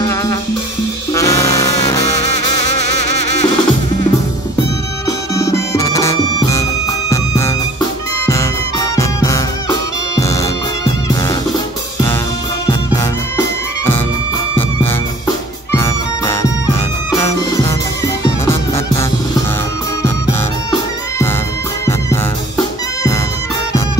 Mm-hmm.